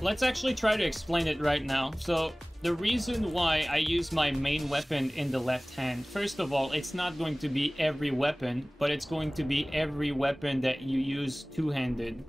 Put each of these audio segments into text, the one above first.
let's actually try to explain it right now. So the reason why I use my main weapon in the left hand, first of all, it's not going to be every weapon, but it's going to be every weapon that you use two-handed.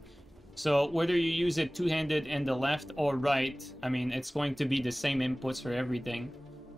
So whether you use it two-handed in the left or right, I mean, it's going to be the same inputs for everything,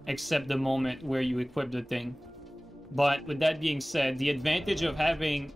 except the moment where you equip the thing. But with that being said, the advantage of having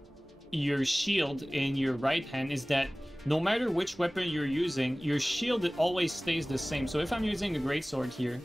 your shield in your right hand is that no matter which weapon you're using, your shield always stays the same. So if I'm using the greatsword here,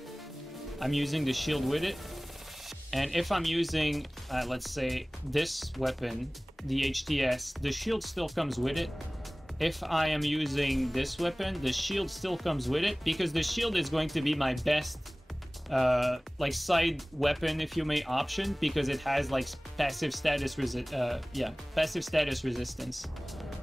I'm using the shield with it. And if I'm using, uh, let's say, this weapon, the HTS, the shield still comes with it. If I am using this weapon, the shield still comes with it because the shield is going to be my best uh, like side weapon, if you may, option because it has like passive status resi uh, yeah, passive status resistance.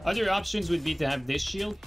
Other options would be to have this shield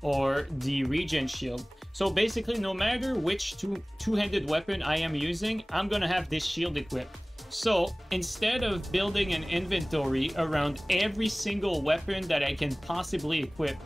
or the regen shield. So basically, no matter which two two-handed weapon I am using, I'm gonna have this shield equipped. So instead of building an inventory around every single weapon that I can possibly equip,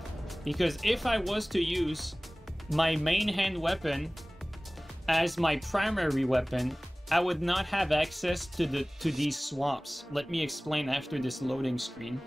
because if I was to use my main hand weapon as my primary weapon, I would not have access to the to these swaps. Let me explain after this loading screen.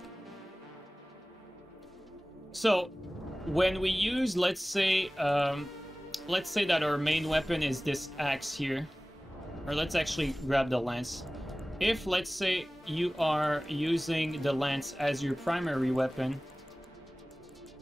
So, when we use, let's say, um, let's say that our main weapon is this axe here. Or let's actually grab the lance. If, let's say, you are using the lance as your primary weapon,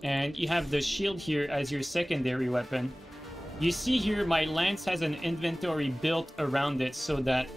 and you have the shield here as your secondary weapon, you see here my lance has an inventory built around it so that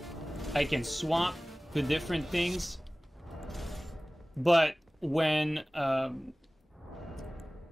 I can swap to different things. But when um,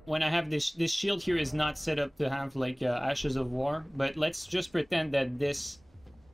when I have this this shield here is not set up to have like uh, Ashes of War, but let's just pretend that this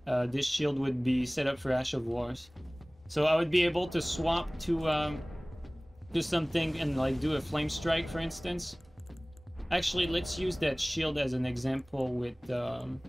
uh, this shield would be set up for Ash of Wars. So I would be able to swap to um, to something and like do a flame strike, for instance. Actually, let's use that shield as an example with, um,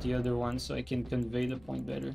the other one so I can convey the point better.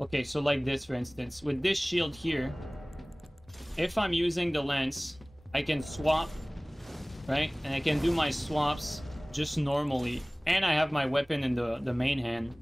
Okay, so like this, for instance. With this shield here, if I'm using the lance, I can swap, right? And I can do my swaps just normally. And I have my weapon in the, the main hand.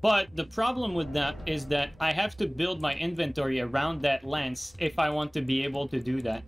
But the problem with that is that I have to build my inventory around that lance if I want to be able to do that.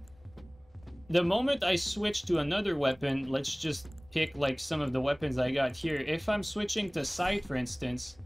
The moment I switch to another weapon, let's just pick like some of the weapons I got here. If I'm switching to sight, for instance,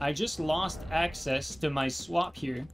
I just lost access to my swap here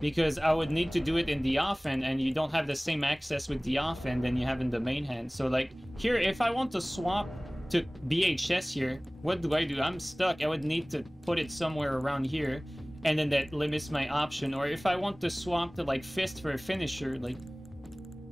because I would need to do it in the offhand and you don't have the same access with the offhand than you have in the main hand. So like here, if I want to swap to BHS here, what do I do? I'm stuck. I would need to put it somewhere around here and then that limits my option. Or if I want to swap to like fist for a finisher, like,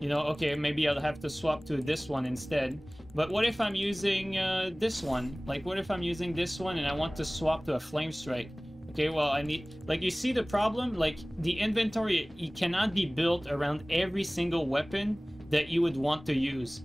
you know, okay, maybe I'll have to swap to this one instead. But what if I'm using uh, this one? Like, what if I'm using this one and I want to swap to a flame strike? Okay, well, I need... Like, you see the problem? Like, the inventory, it cannot be built around every single weapon that you would want to use.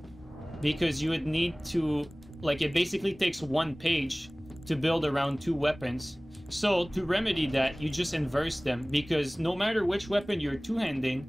Because you would need to... Like, it basically takes one page to build around two weapons. So, to remedy that, you just inverse them. Because no matter which weapon you're two-handing,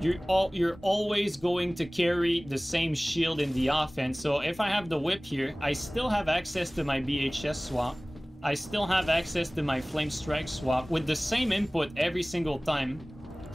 you're all you're always going to carry the same shield in the offense. So if I have the whip here, I still have access to my BHS swap. I still have access to my flame strike swap with the same input every single time.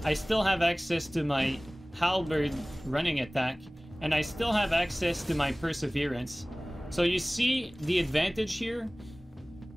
I still have access to my halberd running attack and I still have access to my perseverance. So you see the advantage here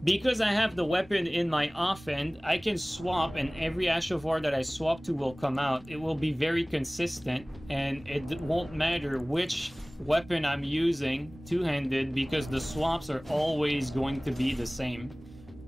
because I have the weapon in my offhand, I can swap and every Ash of War that I swap to will come out. It will be very consistent and it won't matter which weapon I'm using two-handed because the swaps are always going to be the same.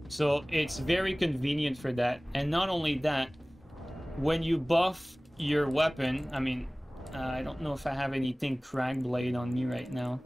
So it's very convenient for that. And not only that, when you buff your weapon, I mean, uh, I don't know if I have anything Cragblade on me right now.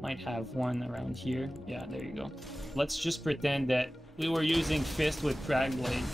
Might have one around here. Yeah, there you go. Let's just pretend that we were using Fist with Cragblade.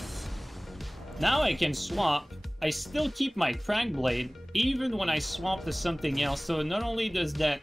Now I can swap. I still keep my Cragblade, even when I swap to something else. So not only does that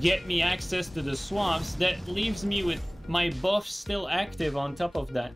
get me access to the swaps, that leaves me with my buff still active on top of that.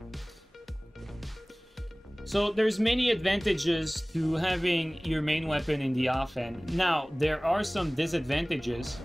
So there's many advantages to having your main weapon in the offhand. Now, there are some disadvantages.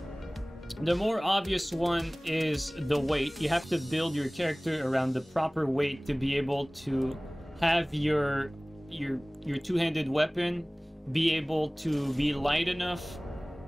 The more obvious one is the weight. You have to build your character around the proper weight to be able to have your your your two-handed weapon be able to be light enough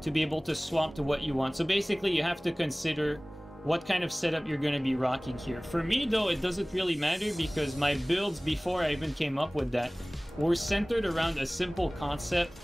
to be able to swap to what you want. So basically you have to consider what kind of setup you're going to be rocking here. For me, though, it doesn't really matter because my builds before I even came up with that were centered around a simple concept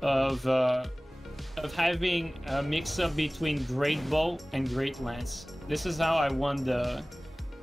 of uh, of having a mix-up between Great Bow and Great Lance. This is how I won the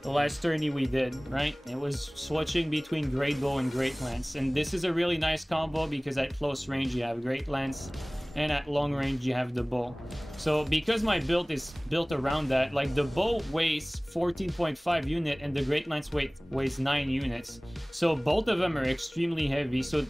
the last tourney we did, right? It was switching between Great Bow and Great Lance. And this is a really nice combo because at close range you have Great Lance and at long range you have the bow. So because my build is built around that, like the bow weighs 14.5 unit and the Great Lance weight weighs 9 units. So both of them are extremely heavy. So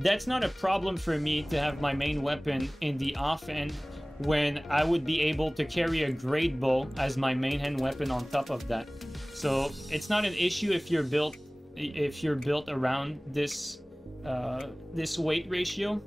that's not a problem for me to have my main weapon in the offhand when I would be able to carry a great bow as my main hand weapon on top of that. So it's not an issue if you're built if you're built around this uh, this weight ratio.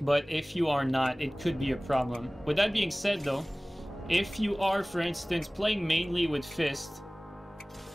But if you are not, it could be a problem. With that being said though, if you are, for instance, playing mainly with Fist,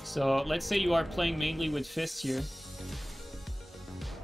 so let's say you are playing mainly with Fist here,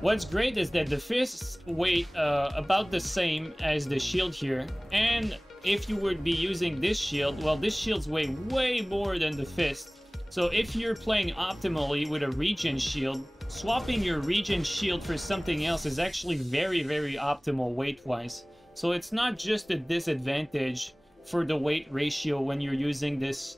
What's great is that the fists weigh uh, about the same as the shield here, and if you would be using this shield, well, this shield's weigh way more than the fist. So if you're playing optimally with a regen shield, swapping your regen shield for something else is actually very, very optimal weight-wise. So it's not just a disadvantage for the weight ratio when you're using this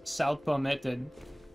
southpaw method.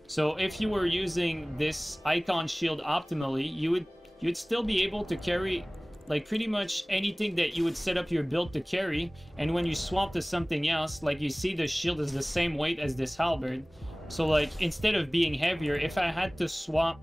So if you were using this icon shield optimally, you would you'd still be able to carry like pretty much anything that you would set up your build to carry. And when you swap to something else like you see the shield is the same weight as this halberd. So like instead of being heavier if i had to swap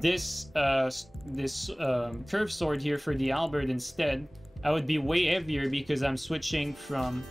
this uh this um, curve sword here for the halberd instead i would be way heavier because i'm switching from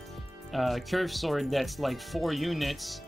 uh curve sword that's like four units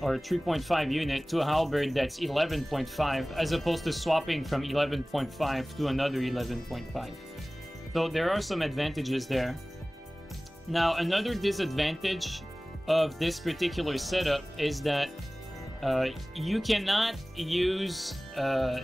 or 3.5 unit to a halberd that's 11.5 as opposed to swapping from 11.5 to another 11.5 so there are some advantages there. Now another disadvantage of this particular setup is that uh, you cannot use uh,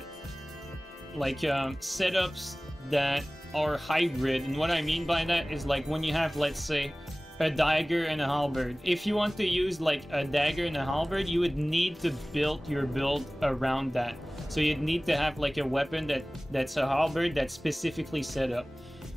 like um, setups that are hybrid. And what I mean by that is like when you have let's say a dagger and a halberd. If you want to use like a dagger and a halberd, you would need to build your build around that. So you'd need to have like a weapon that that's a halberd that's specifically set up.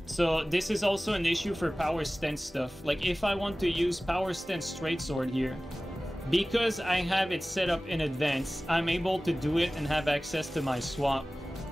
So this is also an issue for power stance stuff. Like if I want to use power stance straight sword here, because I have it set up in advance, I'm able to do it and have access to my swap.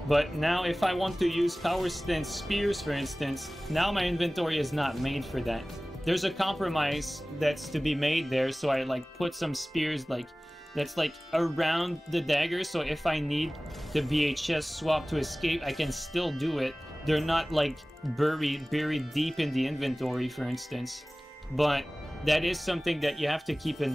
But now if I want to use power stance spears, for instance, now my inventory is not made for that. There's a compromise that's to be made there, so I like put some spears like that's like around the dagger, so if I need the BHS swap to escape, I can still do it they're not like buried buried deep in the inventory, for instance. But that is something that you have to keep in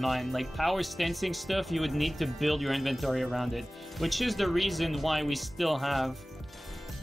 mind. Like power stancing stuff, you would need to build your inventory around it, which is the reason why we still have,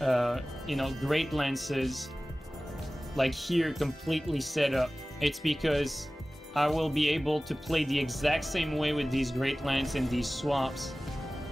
uh, you know, great lances like here completely set up. It's because I will be able to play the exact same way with these great lance and these swaps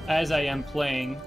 as I am playing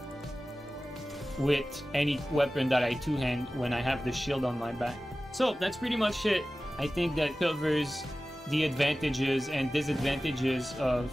with any weapon that I two-hand when I have the shield on my back. So that's pretty much it. I think that covers the advantages and disadvantages of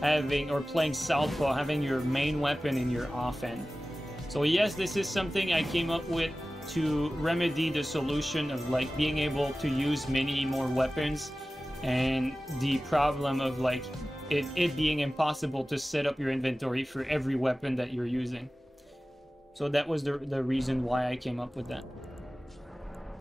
having or playing Southpaw, having your main weapon in your offhand. So yes, this is something I came up with to remedy the solution of like being able to use many more weapons and the problem of like it, it being impossible to set up your inventory for every weapon that you're using. So that was the, the reason why I came up with that.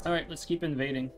Alright, let's keep invading.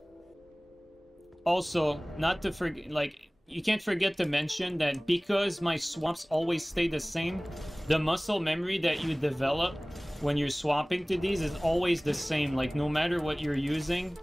Also, not to forget, like, you can't forget to mention that because my swaps always stay the same, the muscle memory that you develop when you're swapping to these is always the same. Like, no matter what you're using,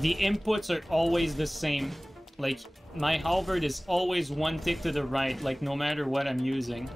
the inputs are always the same. Like, my halberd is always one tick to the right, like, no matter what I'm using.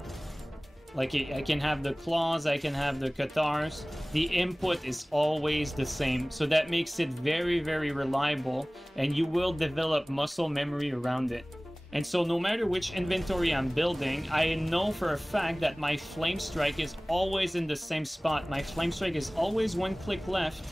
Like I can have the claws, I can have the katars. The input is always the same. So that makes it very, very reliable and you will develop muscle memory around it. And so no matter which inventory I'm building, I know for a fact that my flame strike is always in the same spot. My flame strike is always one click left.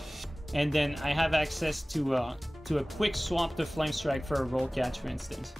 And then I have access to, uh, to a quick swap to flame strike for a roll catch, for instance.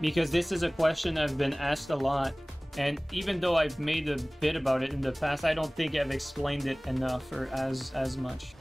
Because this is a question I've been asked a lot and even though I've made a bit about it in the past, I don't think I've explained it enough or as as much.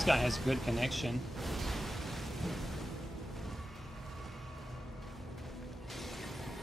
This guy has good connection.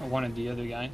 I wanted the other guy.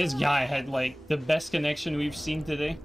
This guy had like the best connection we've seen today.